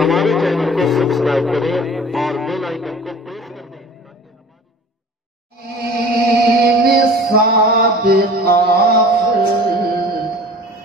ہمارے چینل کو سبسکرائب کریں اور بیل آئیکن کو پریس کر دیں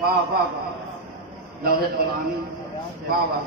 واہ واہ واہ لوح قرآنی واہ واہ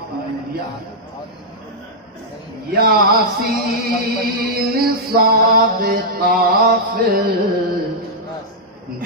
یاسین صاد قافر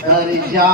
درجہ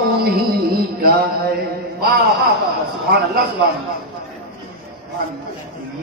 انہی کا ہے واہ واہ واہ، سبحان اللہ سبحان اللہ۔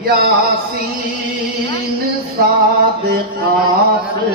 یاسین صاد قافر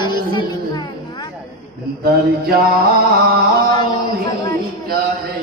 درجہ انہی کا ہے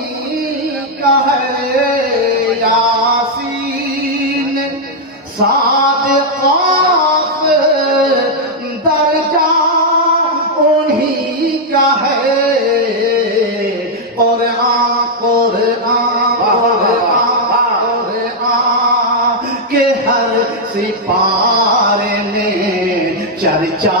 سپارے میں چرچا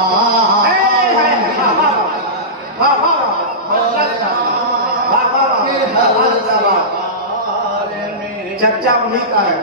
چرچا انہی کا ہے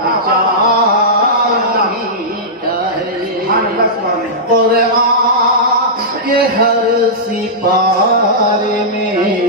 قرآن ہر سپارے میں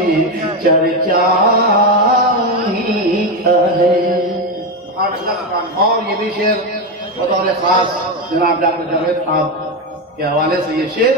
خاص جناب ڈاکٹر جاوید صاحب کے حوالے سے یہ شعر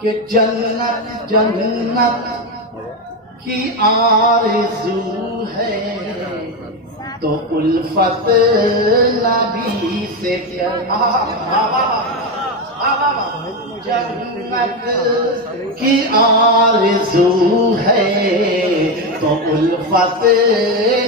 کہ جنت جنت کی آرزو ہے تو الفت نبی سے کیا جنت کی آرزو ہے تو الفت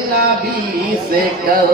نبی سے کر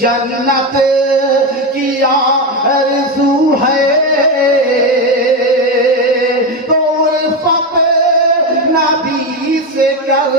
جنت کی آرزو ہے تو الفت نبی سے کر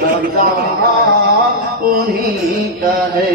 قبضہ انہی کا ہے۔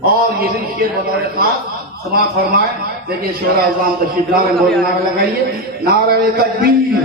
اور یہ بھی شیر بطور خاص سماعت فرمائے۔ دیکھیے شعرا اعظام تشریف لا رہے ہیں نعرہ لگائیے۔ نعرہ تکبیر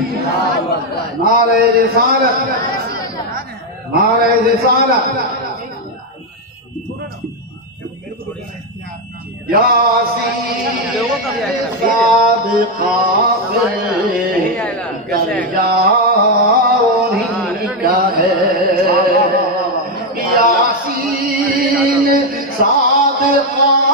نعرہ رسالت نعرہ رسالت۔ یاسین صادقہ درجہ انہی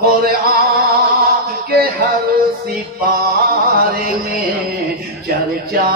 قرآن کے ہر سپارے میں چرچا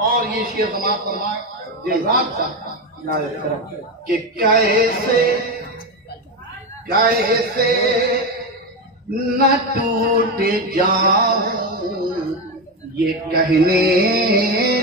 اور یہ شیر سماعت فرمائے جزاک صاحب کہ کیسے کیسے نہ ٹوٹ جاؤں یہ کہنے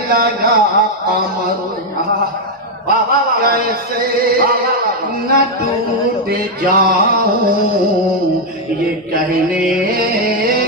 لگا امر۔ کیسے نہ ٹوٹ جاؤں؟ یہ کہنے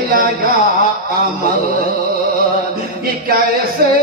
لگا امر یہ کیسے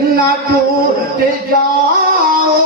نہ ٹوٹ جاؤں؟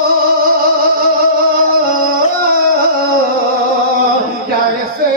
کیسے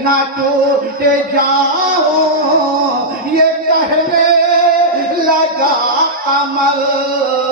نہ ٹوٹ جاؤں؟ یہ کہنے لگا عمل۔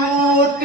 ٹوٹ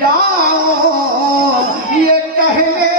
جاؤں یہ کہنے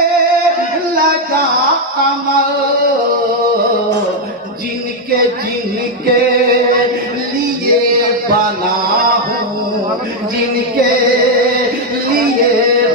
لگا کمل۔ جن کے جن کے لیے بنا ہوں، جن کے لیے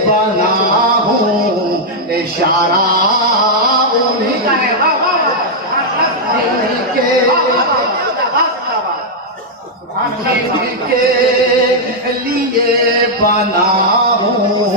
بنا ہوں، اشارہ انہیں جن کے جن کے لیے بنا ہوں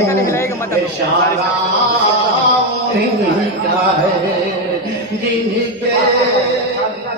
اشارہ انہیں کا ہے جن کے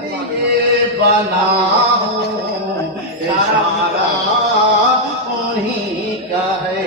لیے بنا ہوں اشارہ انہیں کا ہے۔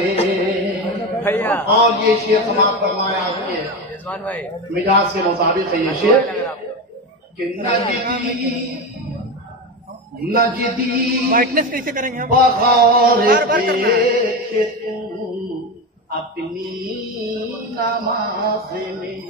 اور یہ شیر سماپت فرمایا ہے مجاز کے مطابق ہے یہ شیر کہ نجدی وائٹنس کیسے کریں گے بار بار اپنی نماز میں۔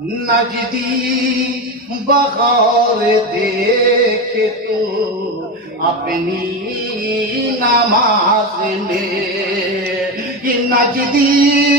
نجدی بغور دیکھ تو اپنی نماز میں۔ نجدی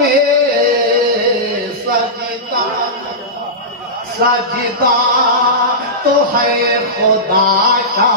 میں سجدہ سجدہ تو ہے خدا کا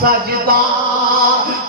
سجدہ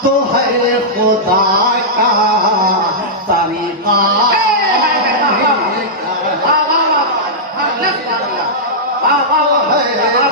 تو ہے خدا کا طریقہ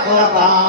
خدا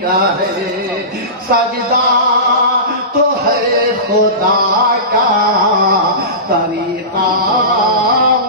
کا ہے سجدہ خدا کا طریقہ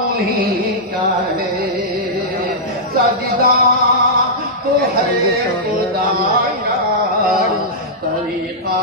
انہیں کا ہے سجدہ تو ہے خدا کا طریقہ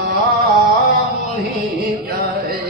انہیں کا ہے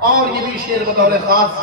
اور یہ بھی شعر بطور خاص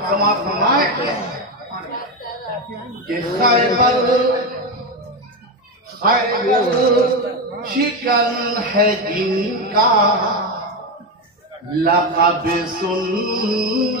سماعت فرمائے کہ خیبر خیبر شکن ہے جن کا لقب سن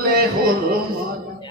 لے حرمت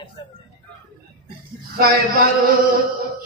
خیبر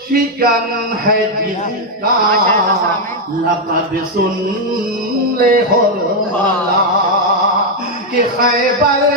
شکن ہے جن کا لقب سن لے حرملا کہ خیبر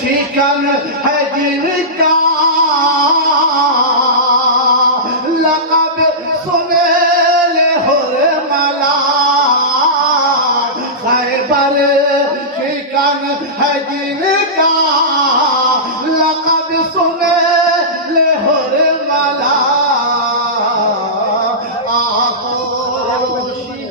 شکن ہے جن کا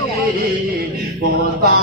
حسین پوتا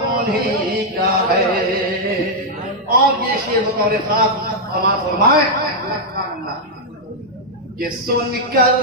انہیں کا ہے اور یہ شیر بطور خاص ہمارا فرمائے کہ سن کر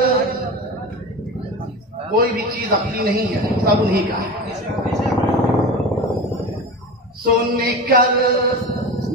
کوئی بھی چیز اپنی نہیں ہے، سب انہیں کا۔ ہے سن کر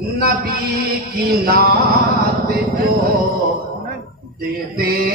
نبی کی نعت جو دیتے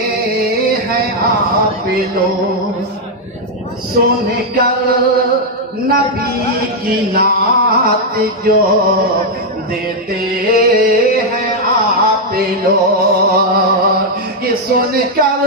ہیں آپ لوگ۔ سن کر نبی کی نعت جو دیتے ہیں آپ لوگ، یہ سن کر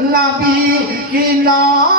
نبی کی نعت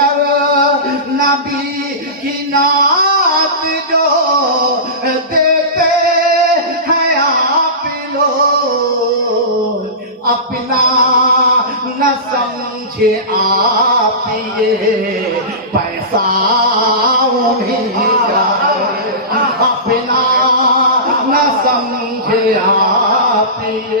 پیے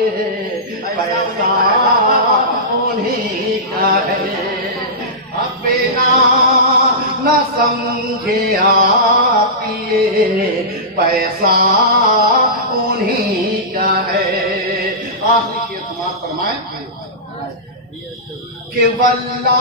پیسہ انہیں کا ہے اپنا نہ سمجھے آپ پیے پیسہ انہیں کا ہے آخری شیر سماعت فرمائیں کہ واللہ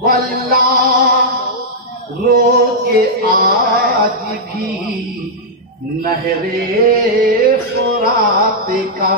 واللہ رو کے آج بھی نہرے فرات کا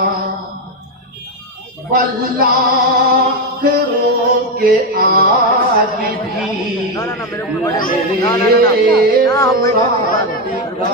واللہ رو کے آج بھی نہرے فرات کا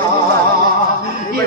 یہ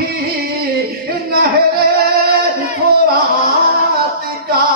بھی نہرے فرات کا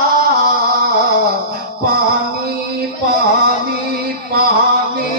پانی پانی پانی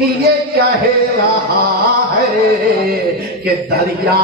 یہ کہہ رہا ہے کہ دریا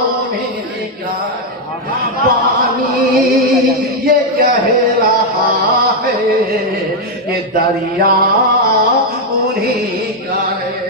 انہیں کا پانی یہ کہہ رہا ہے کہ دریا انہیں کا ہے۔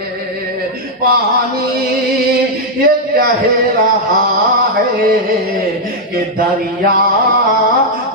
پانی یہ کہہ رہا ہے کہ دریا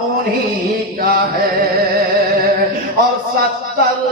انہیں کا ہے اور ستر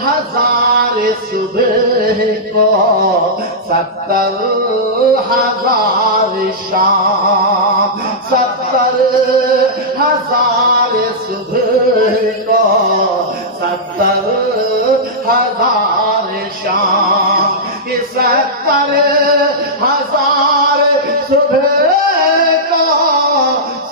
ہزار صبح کو ستر ہزار شام